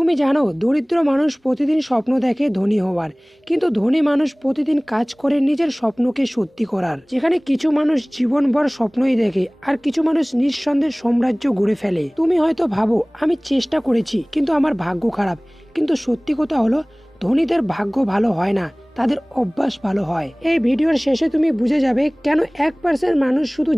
তুমি জানো, দরিদ্র মানুষ প্রতিদিন স্বপ্ন দেখে ধনী হওয়ার। কিন্তু ধনী মানুষ প্রতিদিন কাজ করে নিজের স্বপ্নকে সত্যি করার। যেখানে কিছু মানুষ জীবনভর স্বপ্নই দেখে, আর কিছু মানুষ নিঃসন্দেহ সাম্রাজ্য গড়ে ফেলে। তুমি হয়তো ভাবো, আমি চেষ্টা করেছি, কিন্তু আমার ভাগ্য খারাপ। কিন্তু সত্যি কথা হলো, ধনীদের ভাগ্য ভালো হয় না। তাদের অভ্যাস ভালো হয়। এই ভিডিওর শেষে তুমি বুঝে যাবে কেন এক পার্সেন্ট মানুষ শুধু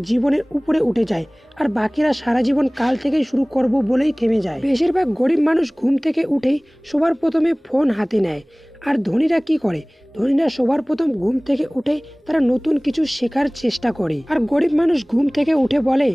জীবনের উপরে উঠে যায় আর বাকিরা সারা জীবন কাল থেকেই শুরু করব বলেই থেমে যায়। বেশিরভাগ গরিব মানুষ ঘুম থেকে উঠেই সবার প্রথমে ফোন হাতে নেয়। আর ধনীরা কি করে? ধনীরা সবার প্রথম ঘুম থেকে উঠে তারা নতুন কিছু শেখার চেষ্টা করে। আর গরিব মানুষ ঘুম থেকে উঠে বলে,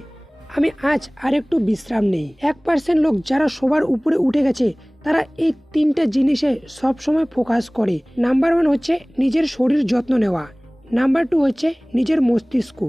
আমি আজ আর একটু বিশ্রাম নেই। এক পার্সেন্ট লোক যারা সবার উপরে উঠে গেছে তারা এই তিনটে জিনিসে সবসময় ফোকাস করে। নাম্বার ওয়ান হচ্ছে নিজের শরীর যত্ন নেওয়া। নাম্বার টু হচ্ছে নিজের মস্তিষ্ক।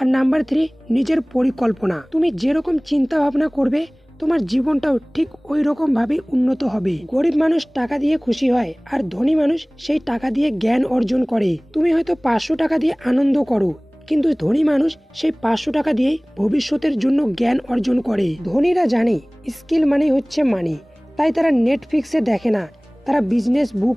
আর নাম্বার থ্রি নিজের পরিকল্পনা। তুমি যেরকম চিন্তা ভাবনা করবে, তোমার জীবনটাও ঠিক ওই রকম ভাবে উন্নত হবে। গরিব মানুষ টাকা দিয়ে খুশি হয়, আর ধনী মানুষ সেই টাকা দিয়ে জ্ঞান অর্জন করে। তুমি হয়তো পাঁচশো টাকা দিয়ে আনন্দ করো, কিন্তু ধনী মানুষ সেই পাঁচশো টাকা দিয়েই ভবিষ্যতের জন্য জ্ঞান অর্জন করে। ধনীরা জানে স্কিল মানে হচ্ছে মানি তাই তারা নেটফ্লিক্সে দেখে না। তারা বিজনেস বুক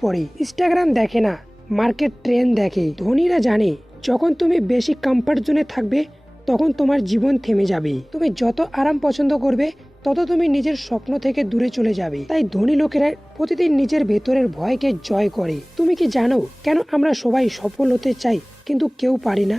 পড়ে ইনস্টাগ্রাম দেখে না মার্কেট ট্রেন্ড দেখে। ধনীরা জানে, যখন তুমি বেশি কমফর্ট জোনে থাকবে, তখন তোমার জীবন থেমে যাবে। তুমি যত আরাম পছন্দ করবে, তত তুমি নিজের স্বপ্ন থেকে দূরে চলে যাবে। তাই ধনী লোকেরা প্রতিদিন নিজের ভেতরের ভয়কে জয় করে। তুমি কি জানো, কেন আমরা সবাই সফল হতে চাই, কিন্তু কেউ পারি না?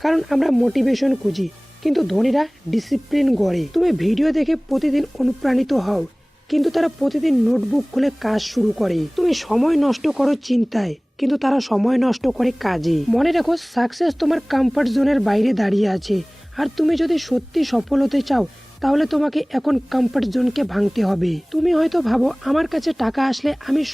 কারণ আমরা মোটিভেশন খুঁজি, কিন্তু ধনীরা ডিসিপ্লিন গড়ে। তুমি ভিডিও দেখে প্রতিদিন অনুপ্রাণিত হও। কিন্তু তারা প্রতিদিন নোটবুক খুলে কাজ শুরু করে। তুমি সময় নষ্ট করো চিন্তায়, কিন্তু তারা সময় নষ্ট করে কাজে। মনে রাখো সাকসেস তোমার কমফর্ট জোনের বাইরে দাঁড়িয়ে আছে। আর তুমি যদি সত্যি সফল হতে চাও, তাহলে তোমাকে এখন কমফর্ট জোনকে ভাঙতে হবে। তুমি হয়তো ভাবো, আমার কাছে টাকা আসলে আমি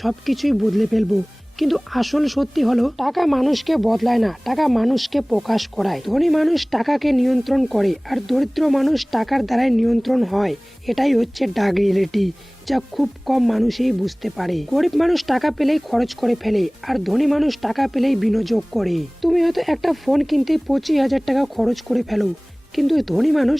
সব কিছুই বদলে ফেলব। কিন্তু আসল সত্যি হলো, টাকা মানুষকে বদলায় না, টাকা মানুষকে প্রকাশ করায়। ধনী মানুষ টাকাকে নিয়ন্ত্রণ করে আর দরিদ্র মানুষ টাকার দ্বারাই নিয়ন্ত্রণ হয়। এটাই হচ্ছে ডাক রিয়েলিটি, যা খুব কম মানুষই বুঝতে পারে। গরিব মানুষ টাকা পেলেই খরচ করে ফেলে আর ধনী মানুষ টাকা পেলেই বিনিয়োগ করে। তুমি হয়তো একটা ফোন কিনতে পঁচিশ হাজার টাকা খরচ করে ফেলো, কিন্তু ধনী মানুষ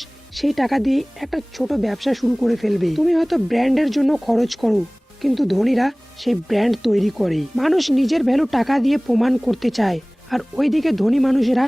সেই টাকা দিয়ে একটা ছোট ব্যবসা শুরু করে ফেলবে। তুমি হয়তো ব্র্যান্ডের জন্য খরচ করো কিন্তু ধনীরা সেই ব্র্যান্ড তৈরি করে মানুষ নিজের ভ্যালু টাকা দিয়ে প্রমাণ করতে চায়, আর ওইদিকে ধনী মানুষেরা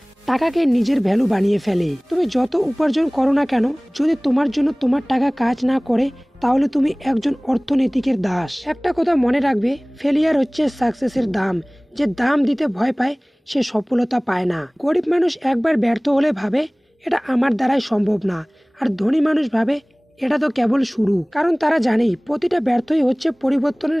টাকাকে নিজের ভ্যালু বানিয়ে ফেলে। তুমি যত উপার্জন করো না কেন, যদি তোমার জন্য তোমার টাকা কাজ না করে, তাহলে তুমি একজন অর্থনীতিকের দাস। একটা কথা মনে রাখবে ফেলিয়ার হচ্ছে সাকসেসের দাম। যে দাম দিতে ভয় পায়, সে সফলতা পায় না। গরিব মানুষ একবার ব্যর্থ হলে ভাবে, এটা আমার দ্বারাই সম্ভব না। আর ধনী মানুষ ভাবে এটা তো কেবল শুরু। কারণ তারা জানেই, প্রতিটা ব্যর্থই হচ্ছে পরিবর্তনের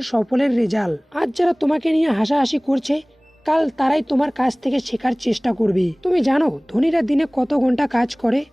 সফলের রেজাল্ট। আজ যারা তোমাকে নিয়ে হাসাহাসি করছে, কাল তারাই তোমার কাছ থেকে শেখার চেষ্টা করবে। তুমি জানো, ধনীরা দিনে কত ঘণ্টা কাজ করে?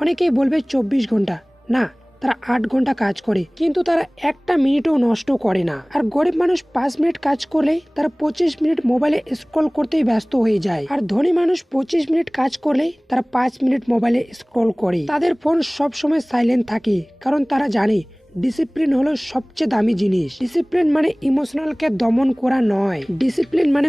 অনেকেই বলবে চব্বিশ ঘণ্টা। না তারা আট ঘণ্টা কাজ করে, কিন্তু তারা একটা মিনিটও নষ্ট করে না। আর গরিব মানুষ পাঁচ মিনিট কাজ করলেই তারা পঁচিশ মিনিট মোবাইলে স্ক্রল করতেই ব্যস্ত হয়ে যায়। আর ধনী মানুষ পঁচিশ মিনিট কাজ করলেই তারা পাঁচ মিনিট মোবাইলে স্ক্রল করে। তাদের ফোন সব সময় সাইলেন্ট থাকে, কারণ তারা জানে ডিসিপ্লিন হলো সবচেয়ে দামি জিনিস। ডিসিপ্লিন মানে ইমোশনালকে দমন করা নয়। ডিসিপ্লিন মানে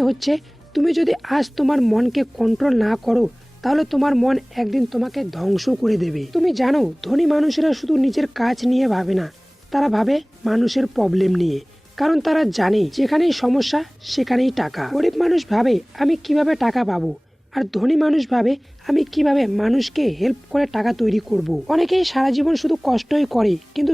হচ্ছে, তুমি যদি আজ তোমার মনকে কন্ট্রোল না করো তাহলে তোমার মন একদিন তোমাকে ধ্বংস করে দেবে। তুমি জানো, ধনী মানুষেরা শুধু নিজের কাজ নিয়ে ভাবে না। তারা ভাবে মানুষের প্রবলেম নিয়ে। কারণ তারা জানে, যেখানেই সমস্যা, সেখানেই টাকা। গরিব মানুষ ভাবে, আমি কীভাবে টাকা পাবো? আর ধনী মানুষ ভাবে আমি কীভাবে মানুষকে হেল্প করে টাকা তৈরি করব। অনেকেই সারা জীবন শুধু কষ্টই করে, কিন্তু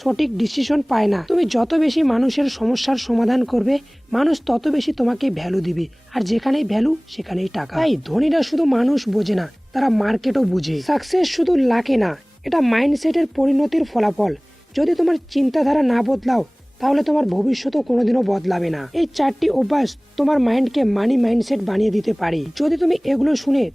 সঠিক ডিসিশন পায় না। তুমি যত বেশি মানুষের সমস্যার সমাধান করবে, মানুষ তত বেশি তোমাকে ভ্যালু দিবে। আর যেখানেই ভ্যালু সেখানেই টাকা। তাই ধনীরা শুধু মানুষ বোঝে না, তারা মার্কেটও বুঝে। সাকসেস শুধু লাকে না, এটা মাইন্ডসেটের পরিণতির ফলাফল। যদি তোমার চিন্তাধারা না বদলাও তাহলে তোমার ভবিষ্যৎও কোনোদিনও বদলাবে না। এই চারটি অভ্যাস তোমার মাইন্ডকে মানি মাইন্ডসেট বানিয়ে দিতে পারে। যদি তুমি এগুলো শুনে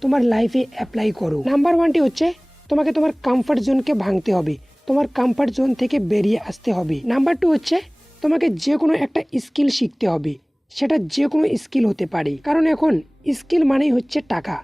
তোমার লাইফে অ্যাপ্লাই করো। নাম্বার ওয়ানটি হচ্ছে তোমাকে তোমার কমফর্ট জোনকে ভাঙতে হবে। তোমার কমফর্ট জোন থেকে বেরিয়ে আসতে হবে। নাম্বার টু হচ্ছে তোমাকে যে কোনো একটা স্কিল শিখতে হবে। সেটা যে কোনো স্কিল হতে পারে। কারণ এখন স্কিল মানেই হচ্ছে টাকা।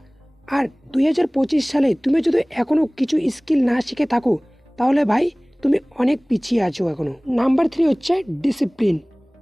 আর দুই হাজার পঁচিশ সালে তুমি যদি এখনও কিছু স্কিল না শিখে থাকো, তাহলে ভাই তুমি অনেক পিছিয়ে আছো এখনও। নাম্বার থ্রি হচ্ছে ডিসিপ্লিন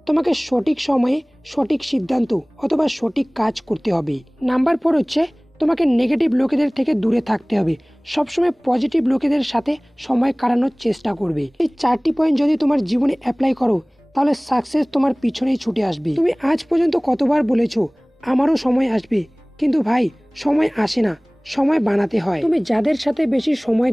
তোমাকে সঠিক সময়ে সঠিক সিদ্ধান্ত অথবা সঠিক কাজ করতে হবে। নাম্বার ফোর হচ্ছে তোমাকে নেগেটিভ লোকেদের থেকে দূরে থাকতে হবে। সবসময় পজিটিভ লোকেদের সাথে সময় কাটানোর চেষ্টা করবে। এই চারটি পয়েন্ট যদি তোমার জীবনে অ্যাপ্লাই করো, তাহলে সাকসেস তোমার পিছনেই ছুটে আসবে। তুমি আজ পর্যন্ত কতবার বলেছ, আমারও সময় আসবে কিন্তু ভাই, সময় আসে না। সময় বানাতে হয়। তুমি যাদের সাথে বেশি সময়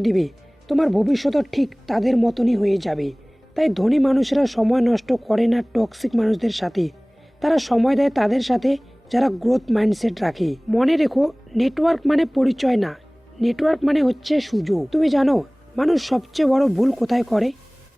দিবে তোমার ভবিষ্যৎ ঠিক তাদের মতনই হয়ে যাবে। তাই ধনী মানুষেরা সময় নষ্ট করে না টক্সিক মানুষদের সাথে। তারা সময় দেয় তাদের সাথে যারা গ্রোথ মাইন্ডসেট রাখে। মনে রেখো নেটওয়ার্ক মানে পরিচয় না। নেটওয়ার্ক মানে হচ্ছে সুযোগ। তুমি জানো, মানুষ সবচেয়ে বড় ভুল কোথায় করে?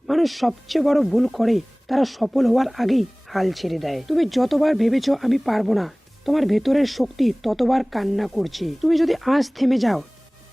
মানুষ সবচেয়ে বড় ভুল করে তারা সফল হওয়ার আগেই হাল ছেড়ে দেয়। তুমি যতবার ভেবেছো আমি পারব না, তোমার ভেতরের শক্তি ততবার কান্না করছে। তুমি যদি আজ থেমে যাও,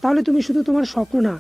তাহলে তুমি শুধু তোমার স্বপ্ন না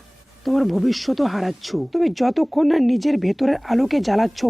তোমার ভবিষ্যতও হারাচ্ছ। তুমি যতক্ষণ না নিজের ভেতরের আলোকে জ্বালাচ্ছ,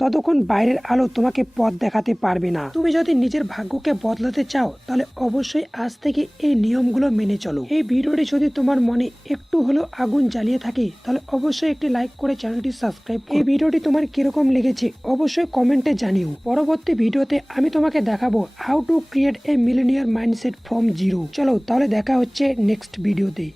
ততক্ষণ বাইরের আলো তোমাকে পথ দেখাতে পারবে না। তুমি যদি নিজের ভাগ্যকে বদলাতে চাও, তাহলে অবশ্যই আজ থেকে এই নিয়মগুলো মেনে চলো। এই ভিডিওটি যদি তোমার মনে একটু হলেও আগুন জ্বালিয়ে থাকে, তাহলে অবশ্যই একটি লাইক করে চ্যানেলটি সাবস্ক্রাইব এই ভিডিওটি তোমার কীরকম লেগেছে, অবশ্যই কমেন্টে জানিও। পরবর্তী ভিডিওতে আমি তোমাকে দেখাবো how to create a millionaire mindset from zero চলো, তাহলে দেখা হচ্ছে নেক্সট ভিডিওতে